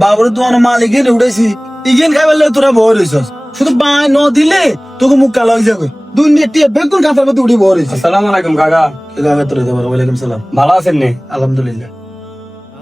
বাবুর তোমার মালিক এনে উঠেছি ইগেন খাই লাগে তোরা বহর রইছস শুধু বাই ন দিলে তোকে মুখ কালো হয়ে যাবে। মিনিট টিয়া বেগুন খাতার মধ্যে উঠে বহর রইছিস আসসালামু আলাইকুম কাকা। কাকা তোরে দেবার ওয়ালাইকুম সালাম। ভালো আছেন নে? আলহামদুলিল্লাহ।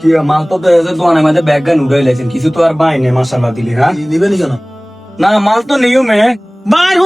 কি মাল তো দোকানের মধ্যে ব্যাগ গান উড়াই লাইছেন। কিছু তো আর বাই নেই মাশাআল্লাহ দিলি হ্যাঁ? দিবেনি কেন? না মাল তো নিও মে বাইর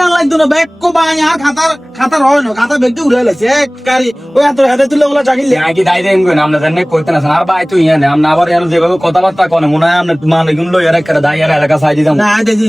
না লাগতো না। ব্যাগ কো বাই আর খাতার খাতার হয় না। খাতা ব্যাগটি উড়ে লাইছে কারি ওই এত তুলে ওগুলা চাকিলে আগে দাই দেন গো আমরা জানি কইতে না আর বাই তো ইয়া না আমরা আবার এর যেভাবে কথাবার্তা কোনে মনে হয় আমরা মাল এগুন লই আর একটা দাই আর এলাকা সাইজ দিতাম না আয় দেজি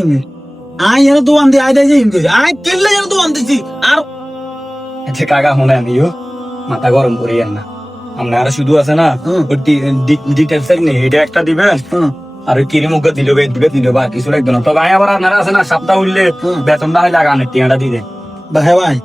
আই তো যেন তো আনতেছি। আর আচ্ছা কাকা মনে আমিও মাথা গরম করিয়েন না। আমরা আর শুধু আছে না ডিটেলস নেই। এটা একটা দিবেন। আর কিরি মুখ দিল বে দিবে দিল বা কিছু লাগবে না তবে আবার আপনারা আছে না সপ্তাহ উঠলে। বেতনটা হয় লাগানের টিয়াটা দিয়ে হ্যাঁ ভাই।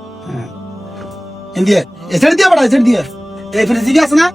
ইন্ডিয়া এসের দিয়া বড় এসের দিয়া। এই ফ্রিজ দিকে আছে না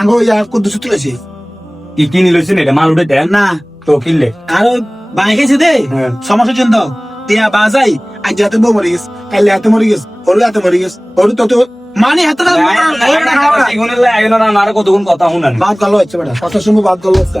আঙ্গো ইয়া কুদ্দুস তুলেছি কি কিনি লইছেন এটা মাল উঠে দেন না। তো কিনলে। আর গেছে দে। সমস্যা বাজাই আজ হাতে বউ মরে গেছে কাল হাতে মরে গেছে ওর হাতে মরে গেছে ওর তো তো মানে হাতে না কতক্ষণ কথা শুনানি বাদ গেল হচ্ছে বেটা কত সময় বাদ গেল হচ্ছে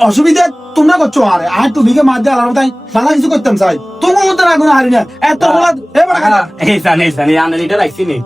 অসুবিধা তোমরা করছ আরে। আর টু মাছ দিয়ে আলাদা তাই বালা কিছু করতাম চাই। তোমার মতো রাখো হারি না এত বলা এ বড় খানা এই সান এই সান আনের এটা রাখছি নি?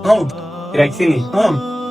রাখছি নি?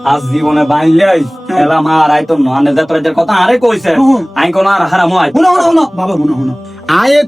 আজ জীবনে বাইলে এলা মা আর আইতো না আনে কথা আরে কইছে। আই কোন আর হারাম হয় হুনো হুনো হুনো বাবা হুনো হুনো আয় এক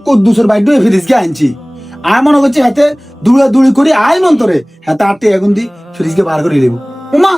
কে আনছি আয় মনে করছে হাতে দুড়া দুড়ি করে আয় মন্তরে হাতে আটটি এখন দি ফ্রিজকে বার করে দেবো উমা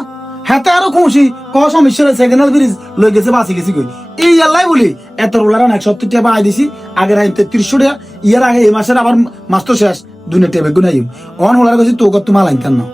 হাতে আরও খুশি। ক সমস্যা সেকেন্ড ফ্রিজ লই গেছে বাঁচি গেছি কই? এই আল্লাহ বলি এত রোলার এক সত্তর টাকা আয় দিছি আগের আই তেত্রিশশো টাকা ইয়ার আগে এই মাসের আবার মাস তো শেষ দুনে টেবে গুনাই অন হোলার কাছে তো কত মাল আনতাম না।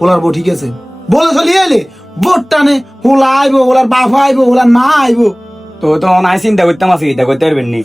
হোলার বউ ঠিক আছে। বলে চলি এলে বোট টানে হোলা আইবো হোলার বাফা আইবো হোলার মা আইবো। তো তো আই চিন্তা করতাম আছি এটা করতে পারবেন নি।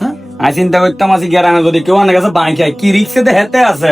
আই চিন্তা করতাম আছি গেরামে যদি কেউ আনে কাছে বাই খায় কি রিক্সে দে হেতে আছে।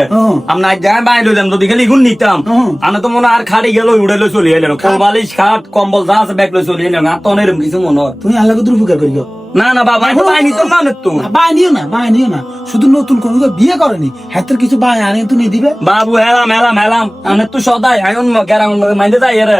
আমরা যাই বাই লইলাম যদি খালি ইগুন নিতাম। আনে তো মনে আর খাড়ি গেল উড়ে লই চলে এলেন কোলবালিশ খাট কম্বল যা আছে ব্যাগ লই চলে এলেন আর তো কিছু মনে হয়। তুমি আল্লাহকে উপকার করিও। না না বাবা আমি বাই নিতাম না তো। বাই নিও না বাই নিও না। শুধু নতুন কোন বিয়ে করেনি। হাতের কিছু বাই আনে তো নিয়ে দিবে। বাবু হেলাম হেলাম হেলাম। আনে তো সদাই আয়ন গেরাম মাইন্দে যাই এর।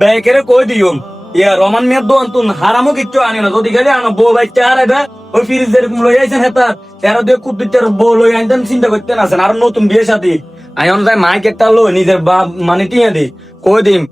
বেকেরে কই দিও ইয়া রমান মেয়ের দোয়ান তুন হারামও কিচ্ছু আনি না। যদি গেলে আনো বউ বাইতে হারাইবে। ওই ফ্রিজ যেরকম লই আইছেন হেতার তেরো। দিয়ে কুদ্দুর বউ লই আনতেন চিন্তা করতেন আছেন। আর নতুন বিয়ে সাথী। আয়ন যাই মাইক একটা লো নিজের বাপ মানে টিয়া দি। কই দিম?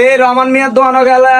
এই রমান মেয়ের দোয়ান গেলে।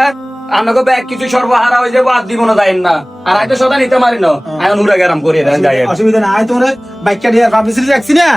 আমাকে ব্যাগ কিছু সর্বহারা হয়ে যাব আর দিব না যাই না। আর আইতো সদা নিতে মারি না। আয়ন উড়ে গেরাম করিয়ে দেন যাই অসুবিধা না আয় তোমরা বাইকটা দিয়ে পাবলিসিটি রাখছি না?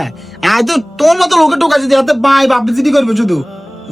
আয় তো তোর মতো লোকে যদি হাতে বাই পাবলিসিটি করবে শুধু।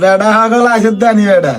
বেড়া হাগল আছে, দানি বেড়া।